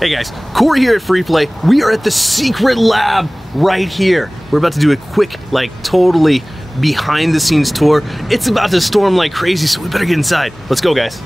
Hey guys, Corey here at Free Play. We are at the secret lab right here. We're about to do a quick, like totally behind the scenes tour. It's about to storm like crazy, so we better get inside. Let's go guys.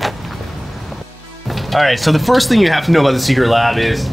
All right, so the first thing you have to know about the secret lab is,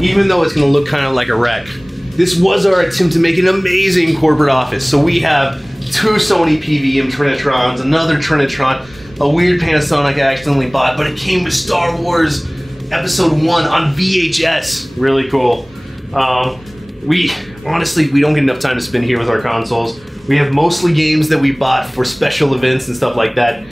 even though it's gonna look kind of like a wreck, this was our attempt to make an amazing corporate office. So we have two Sony PVM Trinitrons, another Trinitron, a weird Panasonic I accidentally bought, but it came with Star Wars episode one on VHS. Really cool. Um, we honestly we don't get enough time to spend here with our consoles. We have mostly games that we bought for special events and stuff like that.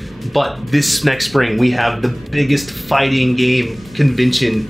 But this next spring we have the biggest fighting game convention,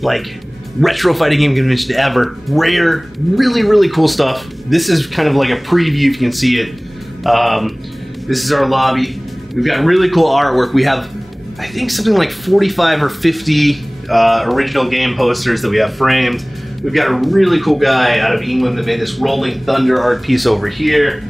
like retro fighting game convention ever. Rare, really really cool stuff. This is kind of like a preview if you can see it. Um, this is our lobby. We've got really cool artwork. We have I think something like 45 or 50 uh, original game posters that we have framed. We've got a really cool guy out of England that made this Rolling Thunder art piece over here.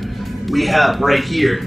We have right here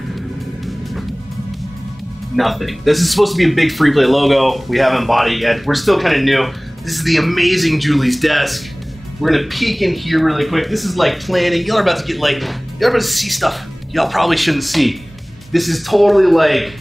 nothing. This is supposed to be a big free play logo. We haven't bought it yet. We're still kind of new. This is the amazing Julie's desk. We're gonna peek in here really quick. This is like planning. Y'all are about to get like, y'all are about to see stuff y'all probably shouldn't see. This is totally like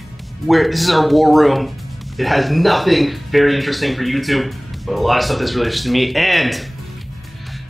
where this is our war room. It has nothing very interesting for YouTube, but a lot of stuff that's really interesting to me. And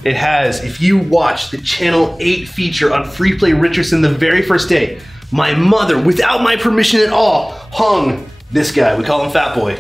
it has, if you watch the Channel 8 feature on Free Play Richardson the very first day, my mother, without my permission at all, hung this guy. We call him Fat Boy.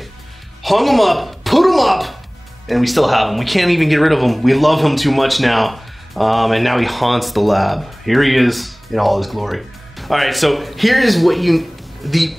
Hung him up, put him up, and we still have him. We can't even get rid of him. We love him too much now. Um, and now he haunts the lab. Here he is in all his glory. All right, so here is what you, the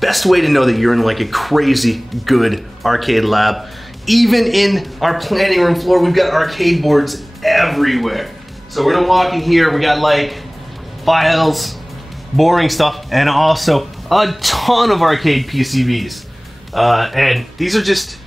best way to know that you're in like a crazy good arcade lab. Even in our planning room floor, we've got arcade boards everywhere. So we're gonna walk in here, we got like files, boring stuff, and also a ton of arcade PCBs. Uh, and these are just,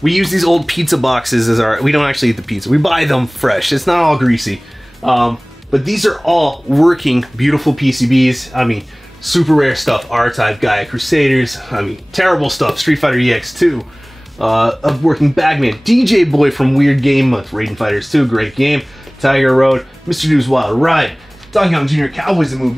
we use these old pizza boxes as our, we don't actually eat the pizza, we buy them fresh, it's not all greasy. Um, but these are all working, beautiful PCBs. I mean, super rare stuff, R-Type Gaia Crusaders, I mean, terrible stuff, Street Fighter EX2, uh, a working Bagman, DJ Boy from Weird Game Month, Raiden Fighters 2, great game, Tiger Road, Mr. Do's Wild Ride, Donkey Kong Jr. Cowboys and Moo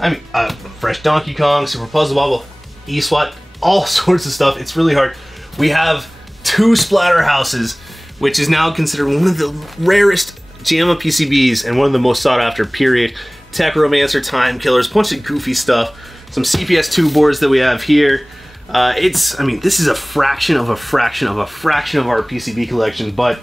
I mean, uh, Fresh Donkey Kong, Super Puzzle Bobble, eSWAT, all sorts of stuff, it's really hard. We have two splatter houses, which is now considered one of the rarest JAMMA PCBs and one of the most sought after, period. Techromancer, Time Killers, bunch of goofy stuff. Some CPS2 boards that we have here. Uh, it's, I mean, this is a fraction of a fraction of a fraction of our PCB collection, but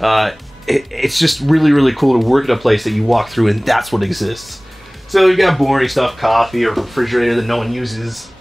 uh, it, it's just really, really cool to work at a place that you walk through and that's what exists. So you got boring stuff, coffee or refrigerator that no one uses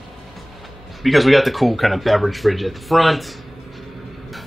because we got the cool kind of beverage fridge at the front.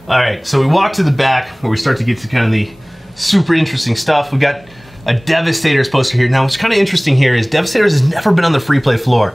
All right, so we walk to the back where we start to get to kind of the super interesting stuff. We got a Devastators poster here. Now, what's kind of interesting here is Devastators has never been on the free play floor.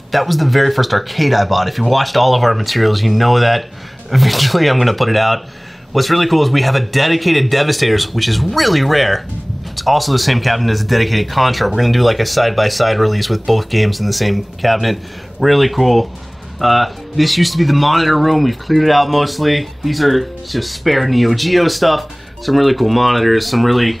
That was the very first arcade I bought. If you watched all of our materials, you know that. Eventually, I'm gonna put it out. What's really cool is we have a dedicated Devastators, which is really rare. It's also the same cabinet as a dedicated Contra. We're gonna do like a side-by-side -side release with both games in the same cabinet. Really cool. Uh, this used to be the monitor room. We've cleared it out mostly. These are just spare Neo Geo stuff. Some really cool monitors, some really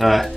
uh,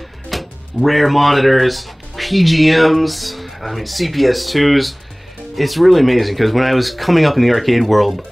rare monitors, PGMs, I mean CPS2s. It's really amazing because when I was coming up in the arcade world,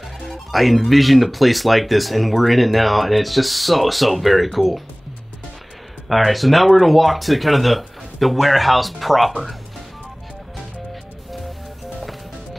I envisioned a place like this and we're in it now and it's just so, so very cool. All right, so now we're gonna walk to kind of the, the warehouse proper.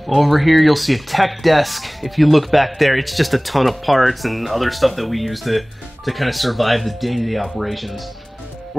Over here, you'll see a tech desk. If you look back there, it's just a ton of parts and other stuff that we use to, to kind of survive the day-to-day -day operations.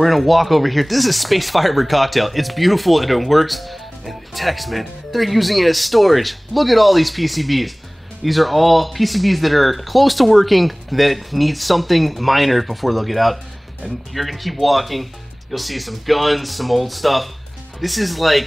We're gonna walk over here. This is Space Firebird cocktail. It's beautiful and it works. And the techs, man, they're using it as storage. Look at all these PCBs. These are all PCBs that are close to working that need something minor before they'll get out. And you're gonna keep walking. You'll see some guns, some old stuff. This is like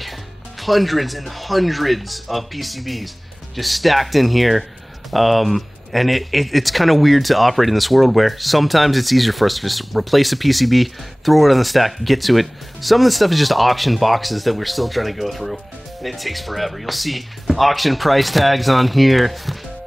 hundreds and hundreds of PCBs just stacked in here. Um, and it, it, it's kind of weird to operate in this world where sometimes it's easier for us to just replace a PCB, throw it on the stack, get to it. Some of the stuff is just auction boxes that we're still trying to go through, and it takes forever. You'll see auction price tags on here,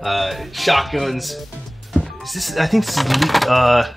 uh, shotguns, is this? I think this is uh,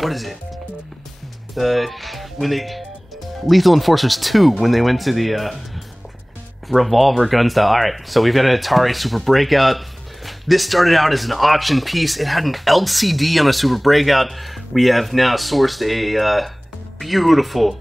what is it? The when they Lethal Enforcers 2 when they went to the uh, revolver gun style. All right, so we've got an Atari Super Breakout. This started out as an auction piece. It had an LCD on a Super Breakout. We have now sourced a uh, beautiful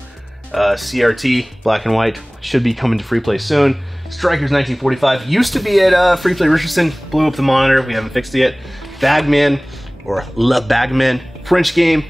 uh, CRT, black and white. Should be coming to free play soon. Strikers 1945 used to be at uh, Free Play Richardson. Blew up the monitor. We haven't fixed it yet. Bagman or Le Bagman French game,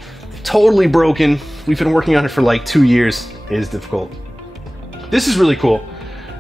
totally broken. We've been working on it for like two years. It is difficult. This is really cool.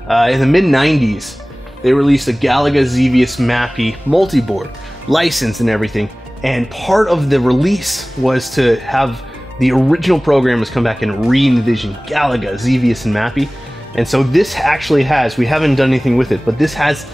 Uh, in the mid 90s, they released a Galaga Xevious Mappy multi-board, licensed and everything. And part of the release was to have the original programmers come back and re-envision Galaga, Xevious, and Mappy. And so this actually has, we haven't done anything with it, but this has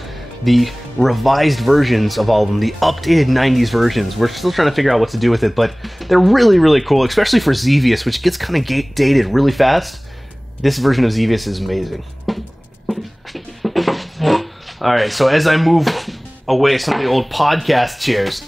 the revised versions of all of them, the updated 90s versions. We're still trying to figure out what to do with it, but they're really, really cool, especially for Xevious, which gets kind of dated really fast. This version of Xevious is amazing. All right, so as I move away some of the old podcast chairs,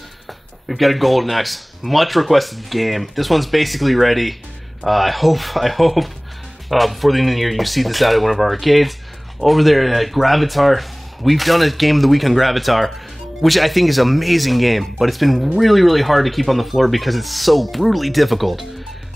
we've got a Golden Axe, much requested game. This one's basically ready. Uh, I hope, I hope uh, before the end of the year you see this out at one of our arcades. Over there at Gravitar, we've done a game of the week on Gravitar, which I think is an amazing game, but it's been really, really hard to keep on the floor because it's so brutally difficult.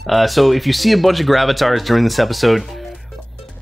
Uh, so if you see a bunch of Gravitars during this episode,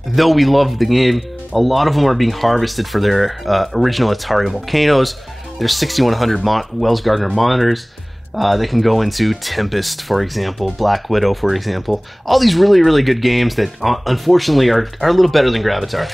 though we love the game, a lot of them are being harvested for their uh, original Atari Volcanoes. There's 6100 Mon Wells Gardner monitors. Uh, they can go into Tempest, for example, Black Widow, for example. All these really, really good games that uh, unfortunately are, are a little better than Gravitar.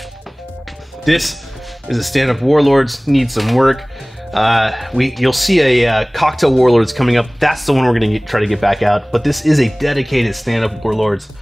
This is a stand-up Warlords, needs some work. Uh, we You'll see a uh, Cocktail Warlords coming up. That's the one we're going to try to get back out. But this is a dedicated stand-up Warlords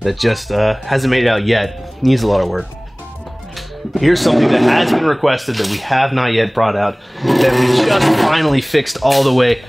that just uh, hasn't made it out yet. Needs a lot of work. Here's something that has been requested that we have not yet brought out, that we just finally fixed all the way.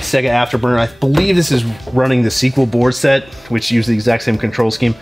Sega Afterburner. I believe this is running the sequel board set, which uses the exact same control scheme.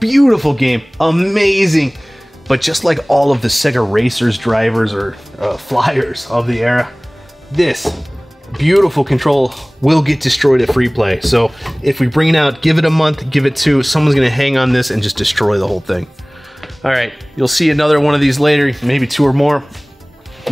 Beautiful game, amazing. But just like all of the Sega Racers drivers or uh, flyers of the era, this beautiful control will get destroyed at free play. So if we bring it out, give it a month, give it two, someone's gonna hang on this and just destroy the whole thing. All right, you'll see another one of these later, maybe two or more.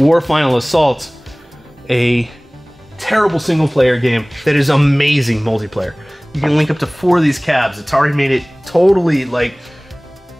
War Final Assault, a terrible single player game that is amazing multiplayer. You can link up to four of these cabs. Atari made it totally like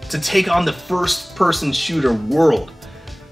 to take on the first person shooter world.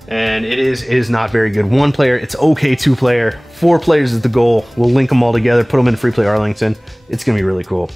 And it is it is not very good. One player, it's okay two player. Four players is the goal. We'll link them all together, put them in free play Arlington. It's gonna be really cool.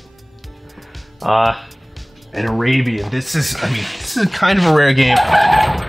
Uh, and Arabian. This is, I mean, this is kind of a rare game.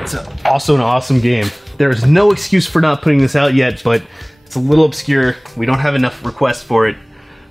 It's also an awesome game. There's no excuse for not putting this out yet, but it's a little obscure. We don't have enough requests for it.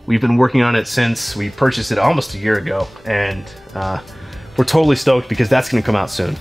We've been working on it since we purchased it almost a year ago, and uh, we're totally stoked because that's going to come out soon.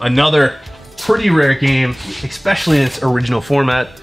Another pretty rare game, especially in its original format.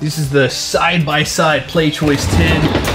This is the side-by-side -side Play Choice 10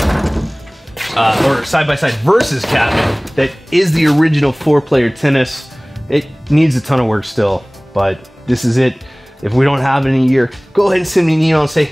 uh, or side by side versus cabinet that is the original four player tennis. It needs a ton of work still, but this is it. If we don't have it in a year, go ahead and send me an email and say,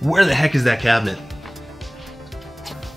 where the heck is that cabinet?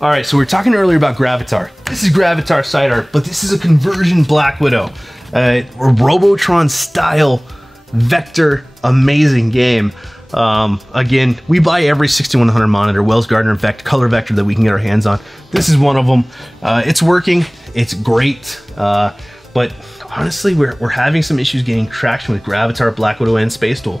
All right, so we were talking earlier about Gravitar. This is Gravitar side art, but this is a conversion Black Widow. Uh, Robotron style vector amazing game. Um, again, we buy every 6100 monitor, Wells Gardner Vect color vector that we can get our hands on. This is one of them. Uh, it's working, it's great, uh, but honestly, we're, we're having some issues getting traction with Gravitar, Black Widow, and Space Duel.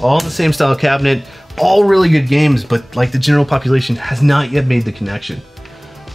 All the same style cabinet, all really good games, but like the general population has not yet made the connection.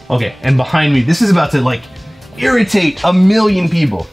Okay, and behind me, this is about to like irritate a million people.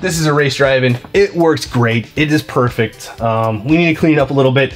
This is a Race Drivin'. It works great. It is perfect. Um, we need to clean it up a little bit.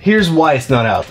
Here's why it's not out.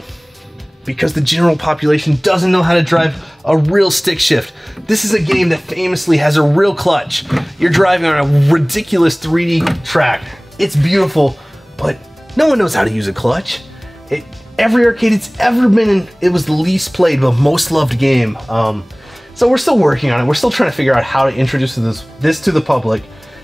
Because the general population doesn't know how to drive a real stick shift. This is a game that famously has a real clutch. You're driving on a ridiculous 3D track. It's beautiful, but no one knows how to use a clutch. It, every arcade it's ever been in, it was the least played but most loved game. Um, so we're still working on it. We're still trying to figure out how to introduce this, this to the public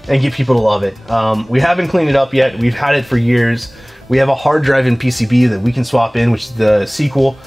and get people to love it. Um, we haven't cleaned it up yet. We've had it for years. We have a Hard Drivin' PCB that we can swap in, which is the sequel.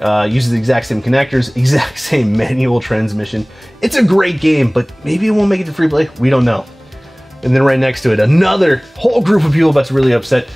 Uh, uses the exact same connectors, exact same manual transmission. It's a great game, but maybe it won't make it to free play. We don't know. And then right next to it, another whole group of people that's really upset.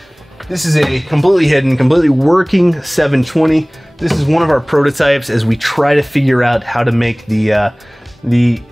This is a completely hidden, completely working 720. This is one of our prototypes as we try to figure out how to make the uh, the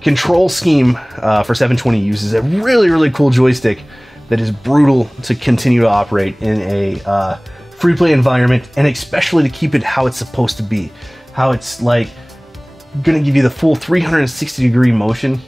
control scheme uh, for 720 uses a really, really cool joystick that is brutal to continue to operate in a uh, free play environment and especially to keep it how it's supposed to be. How it's like gonna give you the full 360 degree motion.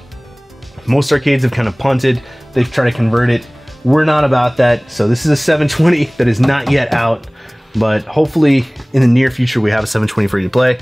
Most arcades have kind of punted, they've tried to convert it. We're not about that, so this is a 720 that is not yet out, but hopefully in the near future we have a 720 for you to play.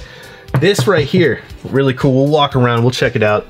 This right here, really cool. We'll walk around, we'll check it out.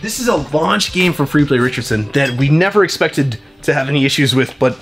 This is a launch game from Free Play Richardson that we never expected to have any issues with, but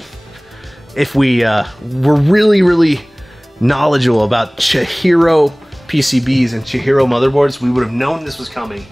if we uh, were really, really knowledgeable about Chihiro PCBs and Chihiro motherboards, we would have known this was coming.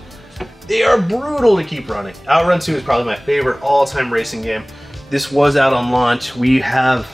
They are brutal to keep running. Outrun 2 is probably my favorite all-time racing game. This was out on launch. We have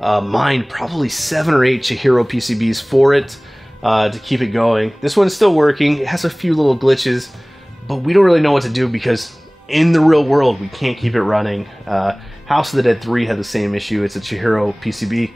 uh, mined probably seven or eight Chihiro PCBs for it uh, to keep it going. This one's still working. It has a few little glitches, but we don't really know what to do because in the real world, we can't keep it running. Uh, House of the Dead 3 had the same issue. It's a Chihiro PCB.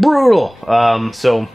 Brutal. Um, so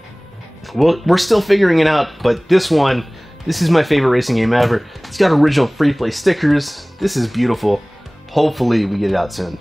we we are still figuring it out, but this one, this is my favorite racing game ever. It's got original free play stickers. This is beautiful. Hopefully we get it out soon.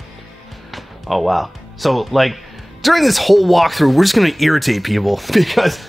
Oh wow. So like during this whole walkthrough, we're just gonna irritate people because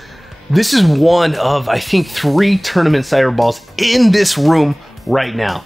this is one of, I think, three tournament cyberballs in this room right now.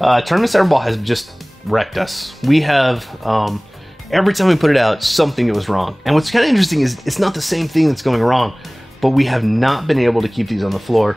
Uh, tournament cyberball has just wrecked us. We have, um, every time we put it out, something that was wrong. And what's kind of interesting is it's not the same thing that's going wrong, but we have not been able to keep these on the floor.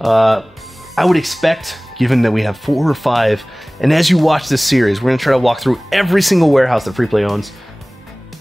Uh, I would expect, given that we have four or five, and as you watch this series, we're gonna try to walk through every single warehouse that Freeplay owns.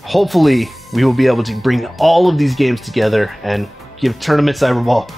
Hopefully, we will be able to bring all of these games together and give Tournament Cyberball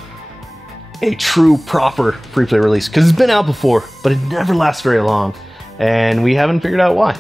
a true, proper free play release. Because it's been out before, but it never lasts very long. And we haven't figured out why.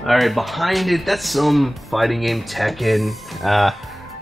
Alright, behind it, that's some fighting game Tekken. Uh,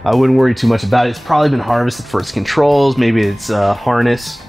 I wouldn't worry too much about it. It's probably been harvested for its controls. Maybe it's a harness.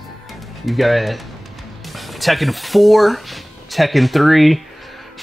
You've got Tekken 4, Tekken 3.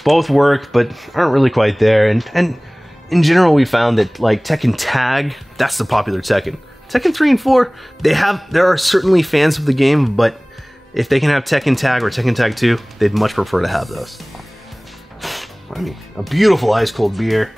Both work, but aren't really quite there. And, and in general, we found that like Tekken Tag, that's the popular Tekken. Tekken 3 and 4, they have there are certainly fans of the game, but if they can have Tekken Tag or Tekken Tag 2, they'd much prefer to have those. I mean, a beautiful ice cold beer.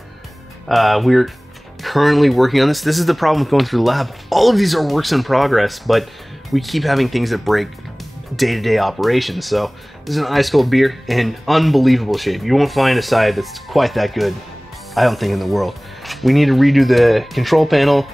Uh, we're currently working on this. This is the problem with going through the lab. All of these are works in progress, but we keep having things that break day-to-day -day operations. So this is an ice cold beer in unbelievable shape. You won't find a side that's quite that good, I don't think, in the world. We need to redo the control panel,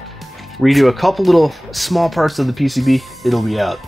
redo a couple little small parts of the PCB, it'll be out.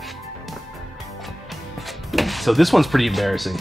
So this one's pretty embarrassing.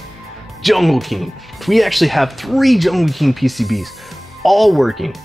Jungle King. We actually have three Jungle King PCBs, all working,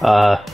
uh,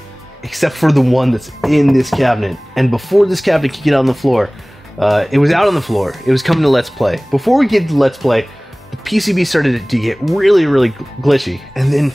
except for the one that's in this cabinet. And before this cabinet could get on the floor, uh, it was out on the floor. It was coming to Let's Play. Before we get to Let's Play, the PCB started to get really, really glitchy. And then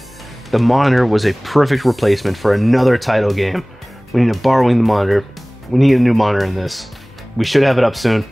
the monitor was a perfect replacement for another title game we need to borrowing the monitor. We need a new monitor in this. We should have it up soon,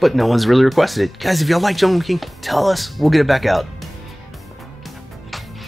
but no one's really requested it. Guys, if y'all like Jungle King, tell us. We'll get it back out.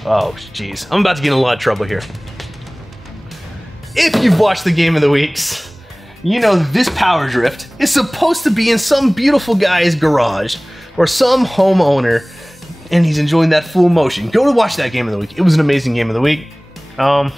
Oh, jeez. I'm about to get in a lot of trouble here. If you've watched the Game of the Weeks, you know this power drift is supposed to be in some beautiful guy's garage or some homeowner and he's enjoying that full motion. Go to watch that Game of the Week. It was an amazing Game of the Week. Um,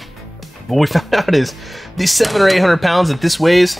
what we found out is these seven or 800 pounds that this weighs,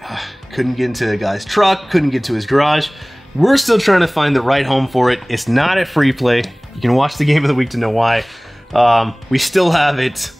couldn't get into the guy's truck, couldn't get to his garage. We're still trying to find the right home for it. It's not at free play. You can watch the game of the week to know why. Um, we still have it.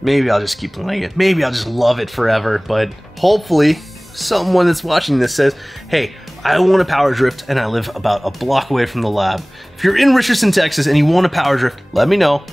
Maybe I'll just keep playing it. Maybe I'll just love it forever. But hopefully, someone that's watching this says, hey, I want a power drift and I live about a block away from the lab. If you're in Richardson, Texas and you want a power drift, let me know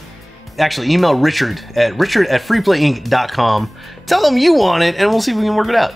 actually email Richard at richard at freeplayinc.com. Tell them you want it, and we'll see if we can work it out.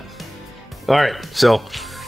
All right, so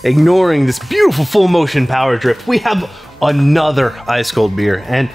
ignoring this beautiful full motion power drift, we have another ice cold beer. And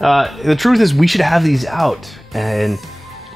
uh, the truth is, we should have these out. And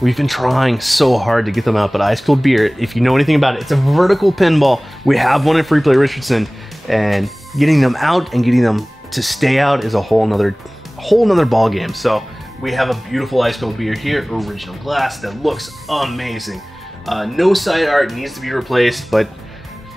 we've been trying so hard to get them out. But ice cold beer, if you know anything about it, it's a vertical pinball. We have one at Free Play Richardson, and getting them out and getting them to stay out is a whole nother, whole nother ball game. So we have a beautiful ice cold beer here, original glass that looks amazing. Uh, no side art needs to be replaced, but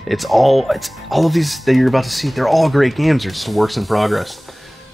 it's all it's all of these that you're about to see. They're all great games. They're just works in progress.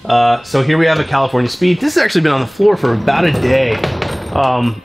Uh, so here we have a California Speed. This has actually been on the floor for about a day. Um,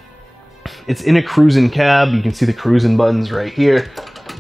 it's in a cruising cab. You can see the cruising buttons right here.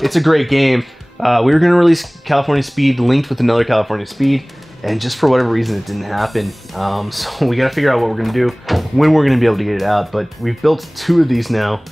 It's a great game. Uh, we were going to release California Speed linked with another California Speed, and just for whatever reason, it didn't happen. Um, so we got to figure out what we're to do, when we're to be able to get it out. But we've built two of these now.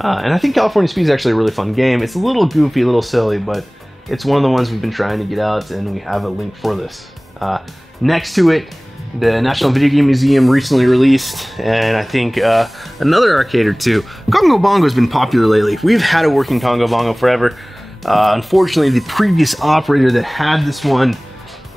Uh, and I think California Speed is actually a really fun game. It's a little goofy, a little silly, but it's one of the ones we've been trying to get out, and we have a link for this. Uh, next to it, the National Video Game Museum recently released, and I think uh, another arcade or two. Congo Bongo has been popular lately. We've had a working Congo Bongo forever. Uh, unfortunately, the previous operator that had this one,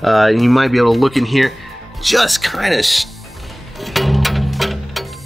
uh, you might be able to look in here, just kind of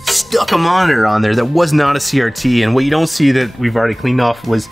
stuck a monitor on there that was not a CRT. And what you don't see that we've already cleaned off was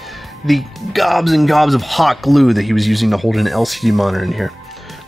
the gobs and gobs of hot glue that he was using to hold an LCD monitor in here.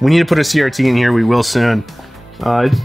We need to put a CRT in here. We will soon. Uh, it's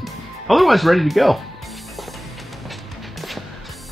otherwise ready to go.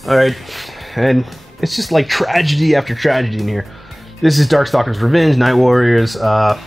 All right, and it's just like tragedy after tragedy in here. This is Darkstalkers Revenge, Night Warriors. Uh,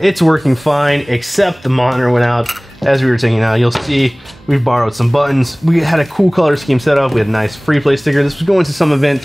it's working fine, except the monitor went out as we were taking it out. You'll see we've borrowed some buttons. We had a cool color scheme set up. We had a nice free play sticker. This was going to some event.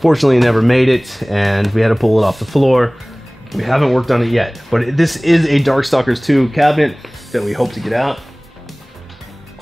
Fortunately, never made it, and we had to pull it off the floor. We haven't worked on it yet, but this is a Darkstalkers 2 cabinet that we hope to get out.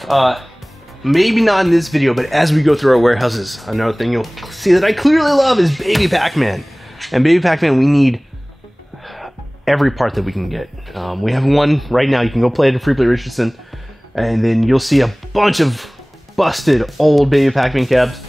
Uh, maybe not in this video, but as we go through our warehouses, another thing you'll see that I clearly love is Baby Pac-Man. And Baby Pac-Man, we need every part that we can get. Um, we have one right now. You can go play it in Free Play Richardson, and then you'll see a bunch of busted old Baby Pac-Man cabs.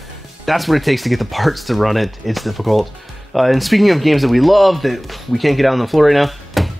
That's what it takes to get the parts to run it. It's difficult. Uh, and speaking of games that we love that we can't get out on the floor right now,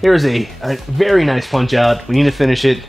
here's a, a very nice punch out. We need to finish it.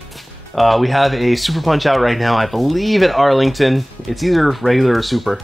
Uh, we have a super punch out right now, I believe at Arlington. It's either regular or super.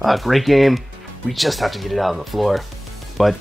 Uh, great game. We just have to get it out on the floor. But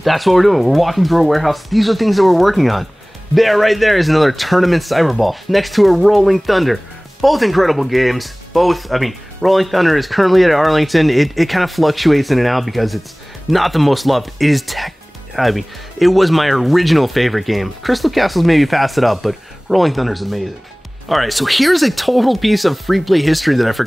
that's what we're doing. We're walking through a warehouse. These are things that we're working on. There, right there, is another Tournament Cyberball next to a Rolling Thunder. Both incredible games. Both, I mean, Rolling Thunder is currently at Arlington. It, it kind of fluctuates in and out because it's not the most loved. It is tech. I mean, it was my original favorite game. Crystal Castles maybe passed it up, but Rolling Thunder is amazing. All right, so here's a total piece of free play history that I for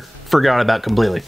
forgot about completely.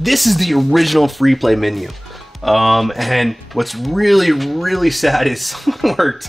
This is the original free play menu. Um, and what's really, really sad is someone worked,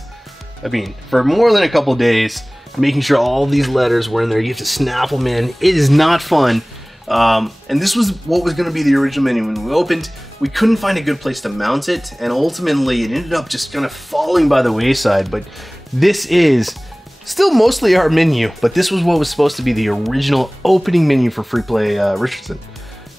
I mean, for more than a couple days, making sure all these letters were in there. You have to snap them in. It is not fun. Um, and this was what was going to be the original menu. When we opened, we couldn't find a good place to mount it, and ultimately it ended up just kind of falling by the wayside. But this is still mostly our menu, but this was what was supposed to be the original opening menu for Free Play uh, Richardson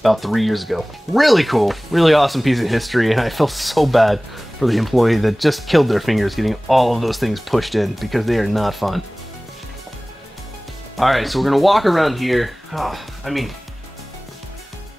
about three years ago. Really cool, really awesome piece of history, and I feel so bad for the employee that just killed their fingers getting all of those things pushed in because they are not fun. All right, so we're gonna walk around here. Oh, I mean,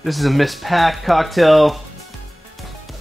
this is a Ms. Pac cocktail.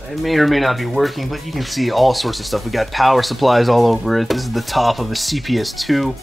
It may or may not be working, but you can see all sorts of stuff. We got power supplies all over it. This is the top of a CPS2.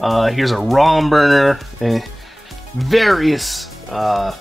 Uh, here's a ROM burner and various uh,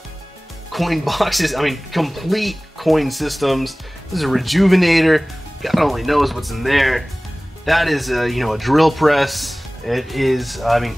coin boxes. I mean, complete coin systems. This is a rejuvenator. God only knows what's in there. That is, a, you know, a drill press. It is, I mean,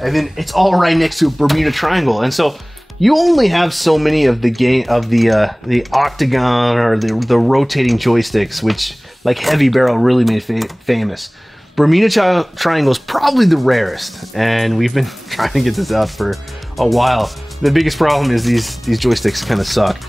and then it's all right next to a Bermuda Triangle. And so you only have so many of the game of the uh, the octagon or the the rotating joysticks, which like Heavy Barrel really made fa famous. Bermuda tri Triangle is probably the rarest, and we've been trying to get this out for a while. The biggest problem is these these joysticks kind of suck,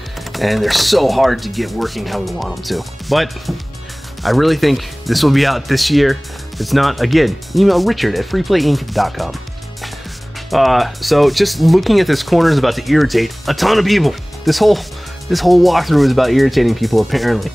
and they're so hard to get working how we want them to. But I really think this will be out this year. If it's not, again, email richard at freeplayinc.com. Uh, so just looking at this corner is about to irritate a ton of people. This whole this whole walkthrough is about irritating people apparently.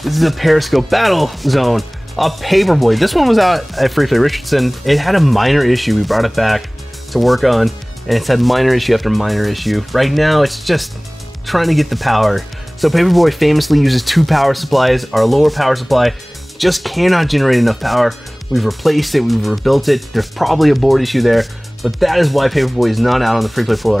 This is a Periscope battle zone. a Paperboy. This one was out at Free Play Richardson. It had a minor issue. We brought it back to work on, and it's had minor issue after minor issue. Right now, it's just trying to get the power. So Paperboy famously uses two power supplies. Our lower power supply just cannot generate enough power. We've replaced it, we've rebuilt it. There's probably a board issue there, but that is why Paperboy is not out on the free play floor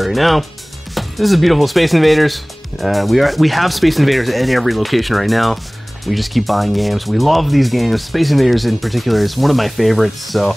right now. This is a beautiful Space Invaders. Uh, we are we have Space Invaders at every location right now. We just keep buying games. We love these games. Space Invaders in particular is one of my favorites, so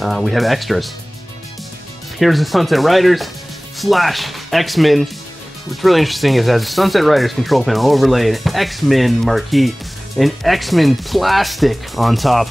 uh, we have extras. Here's the Sunset Riders slash X-Men. What's really interesting is it has a Sunset Riders control panel overlay, an X-Men marquee, an X-Men plastic on top,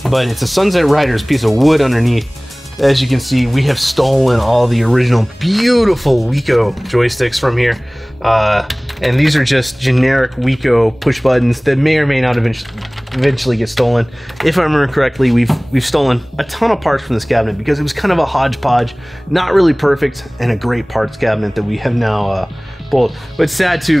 but it's a Sunset Riders piece of wood underneath. As you can see, we have stolen all the original beautiful Wico joysticks from here. Uh, and these are just generic Wico push buttons that may or may not eventually get stolen. If I remember correctly, we've we've stolen a ton of parts from this cabinet because it was kind of a hodgepodge, not really perfect, and a great parts cabinet that we have now uh, pulled. But sad too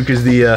because the uh,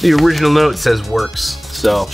the original note says works. So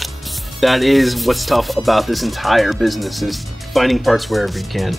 that is what's tough about this entire business is finding parts wherever you can.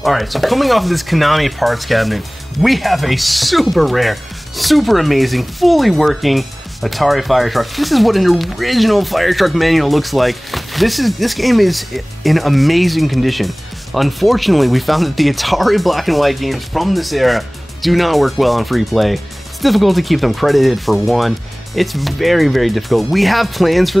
All right, so coming off of this Konami parts cabinet, we have a super rare, super amazing, fully working Atari Fire Truck. This is what an original Fire Truck manual looks like. This is this game is in amazing condition. Unfortunately, we found that the Atari black and white games from this era do not work well on free play. It's difficult to keep them credited for one. It's very, very difficult. We have plans for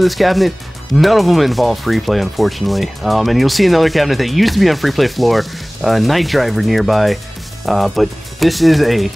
this cabinet. None of them involve free play, unfortunately. Um, and you'll see another cabinet that used to be on free play floor, uh, Night Driver nearby. Uh, but this is a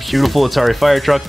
beautiful Atari fire truck.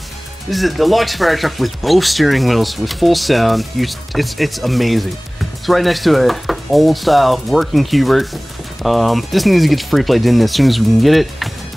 This is a deluxe fire truck with both steering wheels, with full sound. You, it's it's amazing. It's right next to an old style working Q*bert. Um, this needs to get free played in as soon as we can get it.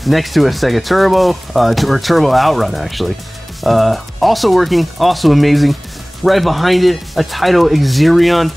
Next to a Sega Turbo, uh, or Turbo Outrun actually. Uh, also working, also amazing. Right behind it, a Taito Exerion,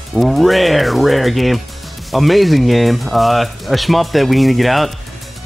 rare, rare game. Amazing game. Uh, a shmup that we need to get out.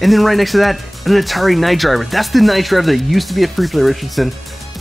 And then right next to that, an Atari Night Driver. That's the Night Driver that used to be a Free Play Richardson.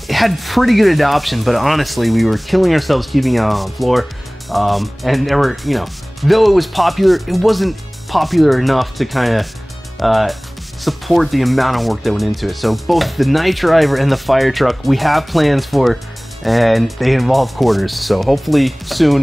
It had pretty good adoption, but honestly, we were killing ourselves keeping it on the floor. Um, and there were, you know, though it was popular, it wasn't popular enough to kind of uh, support the amount of work that went into it. So both the Night Driver and the fire truck, we have plans for, and they involve quarters. So hopefully soon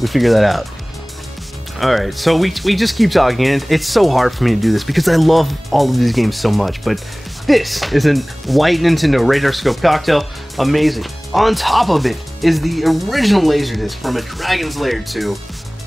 we figure that out. All right, so we, we just keep talking, and it's so hard for me to do this because I love all of these games so much, but this is a white Nintendo Radar Scope cocktail, amazing. On top of it is the original Laserdisc from a Dragon's Lair 2.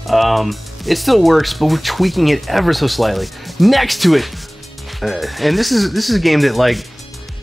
Um, it still works, but we're tweaking it ever so slightly. Next to it, uh, and this is this is a game that like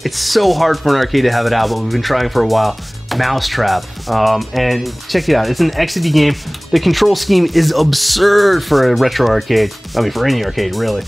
it's so hard for an arcade to have it out, but we've been trying for a while. Mousetrap, um, and check it out. It's an Exidy game. The control scheme is absurd for a retro arcade. I mean, for any arcade, really.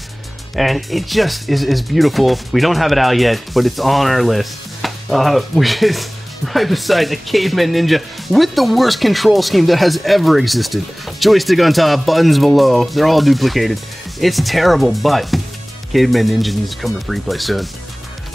And it just is, is beautiful. We don't have it out yet, but it's on our list, uh, which is right beside the Caveman Ninja with the worst control scheme that has ever existed. Joystick on top, buttons below, they're all duplicated. It's terrible, but Caveman Ninja needs to come to free play soon.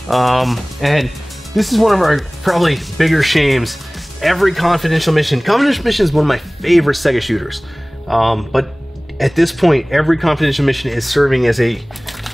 Um, and this is one of our probably bigger shames. Every confidential mission, confidential mission is one of my favorite Sega shooters. Um, but at this point, every confidential mission is serving as a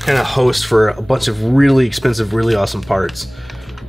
kind of host for a bunch of really expensive, really awesome parts.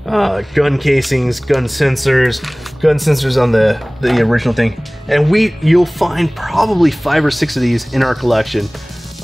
Uh, gun casings, gun sensors, gun sensors on the, the original thing. And we, you'll find probably five or six of these in our collection.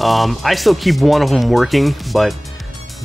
Um, I still keep one of them working, but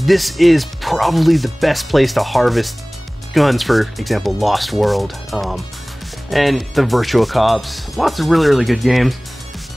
this is probably the best place to harvest guns, for example, Lost World, um, and the Virtual Cops. Lots of really, really good games.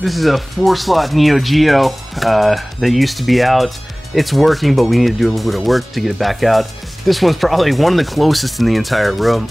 This is a four slot Neo Geo uh, that used to be out. It's working, but we need to do a little bit of work to get it back out. This one's probably one of the closest in the entire room.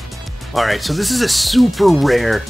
All right, so this is a super rare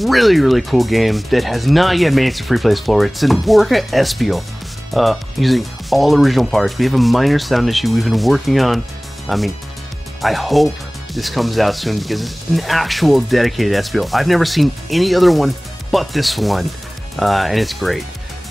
really, really cool game that has not yet made it to Free Play's floor. It's an Orca Espial, uh, using all original parts. We have a minor sound issue we've been working on. I mean, I hope this comes out soon because it's an actual dedicated Espial. I've never seen any other one but this one, uh, and it's great.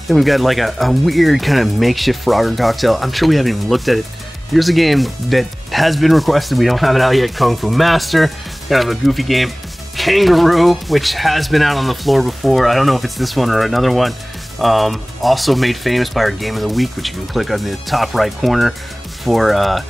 Then we've got like a, a weird kind of makeshift Frogger cocktail. I'm sure we haven't even looked at it. Here's a game that has been requested. We don't have it out yet. Kung Fu Master, kind of a goofy game. Kangaroo, which has been out on the floor before. I don't know if it's this one or another one. Um, also made famous by our game of the week, which you can click on the top right corner for uh,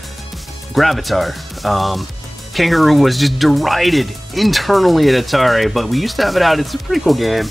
Gravitar. Um, Kangaroo was just derided internally at Atari, but we used to have it out. It's a pretty cool game.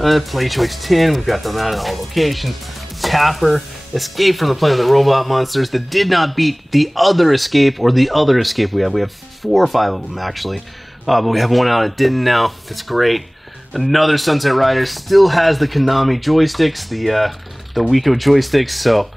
Uh, Play Choice 10, we've got them out in all locations. Tapper, Escape from the Planet of the Robot Monsters that did not beat the other Escape or the other Escape we have. We have four or five of them actually, uh, but we have one out that didn't now. That's great. Another Sunset Riders still has the Konami joysticks, the uh, the Wico joysticks. So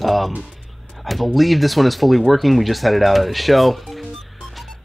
um, I believe this one is fully working. We just had it out at a show.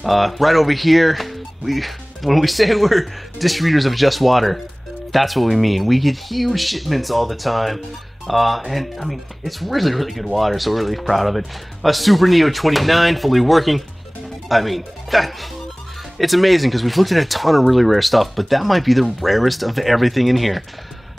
Uh, right over here, we when we say we're distributors of just water, that's what we mean. We get huge shipments all the time. Uh, and I mean, it's really, really good water, so we're really proud of it. A Super Neo 29, fully working. I mean, that it's amazing because we've looked at a ton of really rare stuff, but that might be the rarest of everything in here.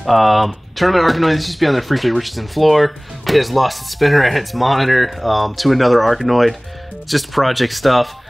Um, Tournament Arkanoid, this used to be on the Free Richardson floor. It has lost its spinner and its monitor um, to another Arkanoid. Just project stuff.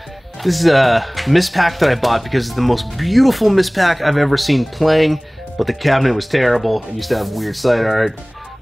This is a Ms. Pac that I bought because it's the most beautiful Ms. Pac I've ever seen playing, but the cabinet was terrible. It used to have weird side art.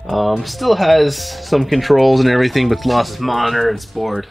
Um, still has some controls and everything, but lost its monitor and its board.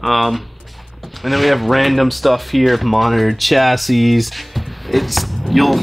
Um, and then we have random stuff here, monitor chassis. It's, you'll,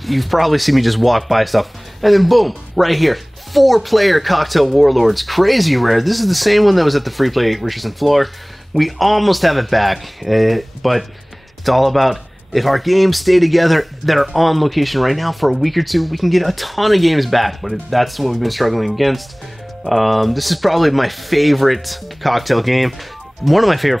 you've probably seen me just walk by stuff. And then boom, right here, four player Cocktail Warlords, crazy rare. This is the same one that was at the free play Richardson floor. We almost have it back, uh, but it's all about if our games stay together that are on location right now for a week or two, we can get a ton of games back, but that's what we've been struggling against. Um, this is probably my favorite cocktail game. One of my favorite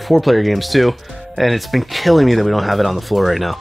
four player games, too, and it's been killing me that we don't have it on the floor right now.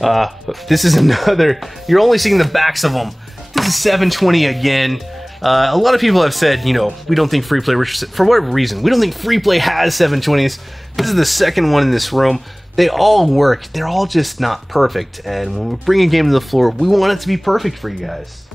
Uh, this is another, you're only seeing the backs of them. This is 720 again. Uh, a lot of people have said, you know, we don't think free play, for whatever reason, we don't think free play has 720s. This is the second one in this room they all work. They're all just not perfect. And when we bring a game to the floor, we want it to be perfect for you guys.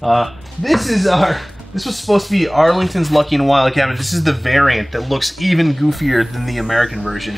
Uh, this is our. This was supposed to be Arlington's Lucky and Wild cabinet. This is the variant that looks even goofier than the American version.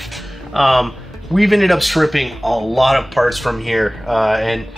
Um, we've ended up stripping a lot of parts from here, uh, and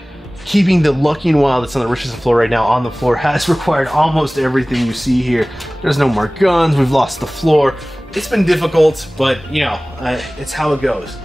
keeping the Lucky and Wild that's on the Richardson floor right now on the floor has required almost everything you see here. There's no more guns. We've lost the floor. It's been difficult, but you know, uh, it's how it goes.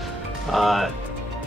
Uh,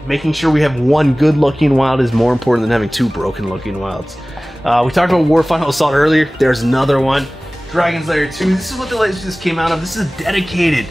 making sure we have one good looking wild is more important than having two broken looking wilds. Uh, we talked about War Final Assault earlier. There's another one. Dragon's Lair 2. This is what the latest just came out of. This is dedicated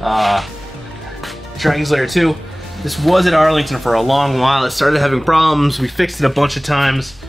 uh, Dragon's Lair 2. This was at Arlington for a long while. It started having problems. We fixed it a bunch of times.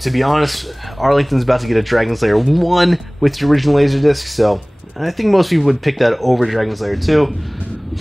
To be honest, Arlington's about to get a Dragon's Lair 1 with the original Laserdisc, so I think most people would pick that over Dragon's Lair 2.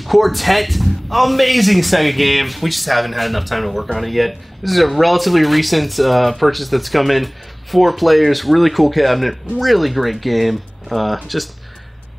Quartet, amazing Sega game. We just haven't had enough time to work on it yet. This is a relatively recent uh, purchase that's come in. Four players, really cool cabinet, really great game. Uh, just,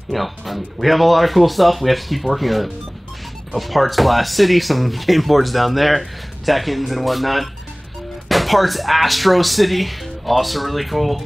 you know, we have a lot of cool stuff. We have to keep working on it. a Parts Blast City, some game boards down there, Tekkens and whatnot. Parts Astro City, also really cool.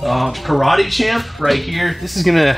Uh, Karate Champ right here. This is gonna,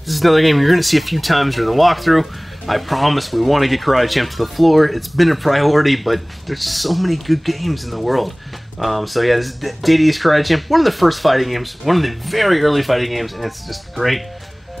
this is another game you're gonna see a few times during the walkthrough. I promise we want to get Karate Champ to the floor. It's been a priority, but there's so many good games in the world. Um, so yeah, this is Data East's Karate Champ, one of the first fighting games, one of the very early fighting games, and it's just great.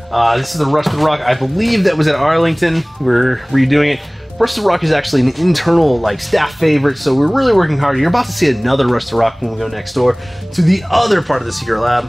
Uh, this is the Rush to the Rock. I believe that was at Arlington. We're redoing it. Rush to Rock is actually an internal like staff favorite, so we're really working hard. You're about to see another Rush to Rock when we go next door to the other part of the Secret Lab.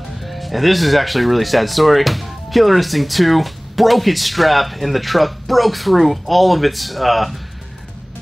And this is actually a really sad story. Killer Instinct 2 broke its strap and the truck broke through all of its uh,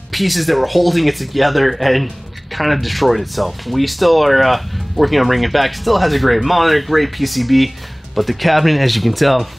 pieces that were holding it together and kind of destroyed itself. We still are uh, working on bringing it back. Still has a great monitor, great PCB, but the cabinet, as you can tell,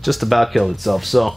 just about killed itself. So,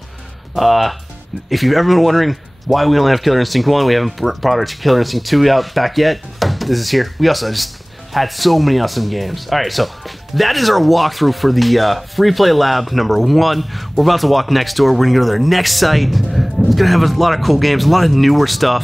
uh, if you've ever been wondering why we only have Killer Instinct 1, we haven't brought our Killer Instinct 2 out back yet, this is here. We also just had so many awesome games. All right, so that is our walkthrough for the uh, Free Play Lab number one. We're about to walk next door. We're gonna go to their next site. It's gonna have a lot of cool games, a lot of newer stuff,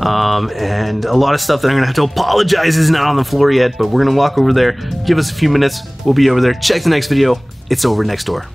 um, and a lot of stuff that I'm gonna have to apologize is not on the floor yet, but we're gonna walk over there. Give us a few minutes. We'll be over there. Check the next video. It's over next door.